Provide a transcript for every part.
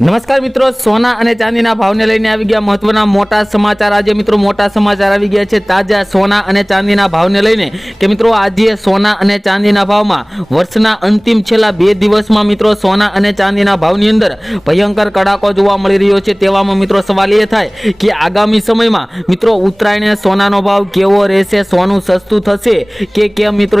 નમસ્કાર મિત્રો, સોના અને ચાંદીના ભાવને લઈને આવી ગયા મહત્વના મોટા સમાચાર. આજે મિત્રો મોટા સમાચાર આવી ગયા છે. તાજા સોના અને ચાંદીના ભાવને લઈને કે મિત્રો, આજે સોના અને ચાંદીના ભાવમાં વર્ષના અંતિમ છેલ્લા બે દિવસમાં મિત્રો, સોના અને ચાંદીના ભાવની અંદર ભયંકર કડાકો જોવા મળી રહ્યો છે. તેવામાં મિત્રો સવાલ એ થાય કે આગામી સમયમાં મિત્રો, ઉત્તરાયણે સોનાનો ભાવ કેવો રહેશે? સોનું સસ્તું થશે કે કેમ? મિત્રો,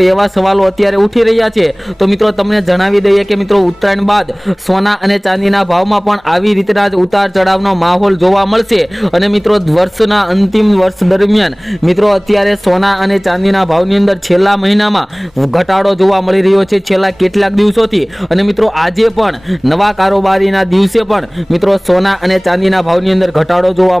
એવા સવાલો અત્યારે ઉઠી રહ્યા છે. તો મિત્રો, તમને જણાવી દઈએ કે મિત્રો, ઉત્તરાયણ બાદ સોના અને ચાંદીના ભાવમાં પણ આવી રીતના જ ઉતાર ચઢાવનો માહોલ જોવા મળશે. અને મિત્રો, વર્ષના અંતિમ વર્ષ દરમિયાન, મિત્રો, અત્યારે સોના અને ચાંદીના ભાવની અંદર છેલ્લા મહિનામાં ઘટાડો જોવા મળી રહ્યો છે છેલ્લા કેટલાક દિવસોથી. અને મિત્રો, આજે પણ નવા કારોબારીના દિવસે પણ, મિત્રો, સોના અને ચાંદીના ભાવની અંદર ઘટાડો જોવા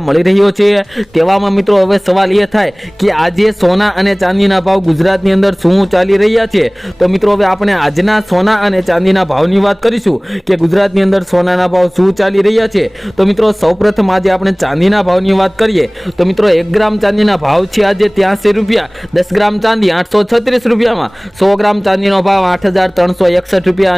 મળી રહ્યો છે. તેવામાં, મિત્રો, હવે સવાલ એ થાય કે આજે સોના અને ચાંદીના ભાવ ગુજરાતની અંદર શું ચાલી રહ્યા છે? તો મિત્રો, હવે આપણે આજના સોના અને ચાંદીના ભાવની વાત કરીશું કે ગુજરાતની અંદર સોનાના ભાવ શું ચાલી રહ્યા છે? તો મિત્રો, સૌપ્રથમ આજે આપણે ચાંદીના ભાવની વાત કરીએ. તો મિત્રો, એક ગ્રામ ચાંદીના ભાવ છે આજે ત્યાંસી રૂપિયા. દસ ગ્રામ ચાંદી આઠસો છત્રીસ રૂપિયામાં. સો ગ્રામ ચાંદીનો ભાવ આઠ હજાર ત્રણસો એકસઠ રૂપિયા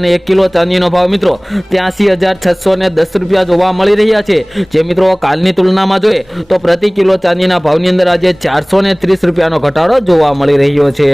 અને એક કિલો ચાંદીનો ભાવ મિત્રો, ત્યાંસી હજાર છસો ને દસ રૂપિયા જોવા મળી રહ્યા છે. જે મિત્રો, કાલની તુલનામાં જોઈએ, તો પ્રતિ કિલો ચાંદીના ભાવની અંદર આજે ચારસો ત્રીસ રૂપિયાનો ઘટાડો જોવા મળી રહ્યો છે.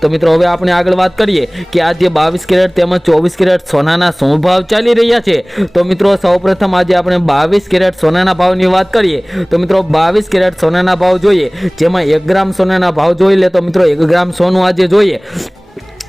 તો મિત્રો, હવે આપણે આગળ વાત કરીએ કે આજે બાવીસ કેરેટ તેમજ ચોવીસ કેરેટ સોનાના શું ભાવ ચાલી રહ્યા છે? તો મિત્રો સૌપ્રથમ આજે આપણે બાવીસ કેરેટ સોનાના ભાવની વાત કરીએ. તો મિત્રો, બાવીસ કેરેટ સોનાના ભાવ જોઈએ. જેમાં એક ગ્રામ સોનાના ભાવ જોઈ લે તો મિત્રો, એક ગ્રામ સોનું આજે જોઈએ.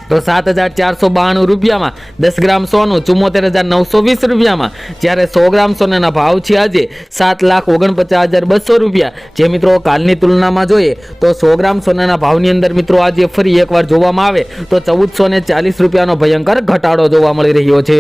તો સાત હજાર ચારસો બાણું રૂપિયામાં, દસ ગ્રામ સોનું, ચુમ્મોતેર હજાર નવસો વીસ રૂપિયામાં. જ્યારે સો ગ્રામ સોનાના ભાવ છે આજે સાત લાખ ઓગણપચાસ હજાર બસો રૂપિયા. જે મિત્રો કાલની તુલનામાં જોઈએ, તો સો ગ્રામ સોનાના ભાવની અંદર મિત્રો આજે ફરી એકવાર જોવામાં આવે, તો ચૌદસો ને ચાલીસ રૂપિયાનો ભયંકર ઘટાડો જોવા મળી રહ્યો છે.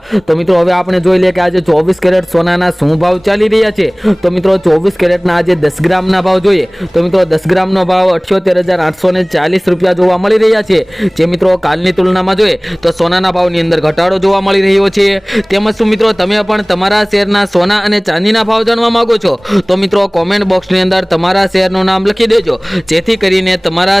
તો મિત્રો હવે આપણે જોઈ લઈએ કે આજે ચોવીસ કેરેટ સોનાના શું ભાવ ચાલી રહ્યા છે? તો મિત્રો ચોવીસ કેરેટના આજે દસ ગ્રામના ભાવ જોઈએ. તો મિત્રો દસ ગ્રામનો ભાવ અઠ્યોતેર હજાર આઠસો ને ચાલીસ રૂપિયા જોવા મળી રહ્યા છે. જે મિત્રો કાલની તુલનામાં જોઈએ તો સોનાના ભાવની અંદર ઘટાડો જોવા મળી રહ્યો છે. તેમજ શું મિત્રો, તમે પણ તમારા શેરના સોના અને ચાંદીના ભાવ જાણવા માંગો છો? તો મિત્રો કોમેન્ટ બોક્સની અંદર તમારા શેરનું નામ લખી દેજો. જેથી કરીને તમારા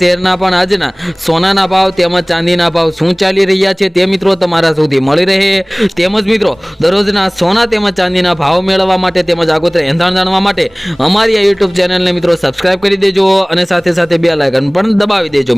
શેરના પણ આજના સોનાના ભાવ તેમજ ચાંદીના ભાવ શું ચાલી રહ્યા છે તે મિત્રો તમારા સુધી મળી રહે. તેમજ મિત્રો, દરરોજના સોના તેમજ ચાંદીના ભાવ મેળવવા માટે તેમજ આગોતરા એંધાણ જાણવા માટે અમારી આ યુટ્યુબ ચેનલને મિત્રો સબસ્ક્રાઇબ કરી દેજો અને સાથે સાથે બે લાયકન પણ દબાવી દેજો.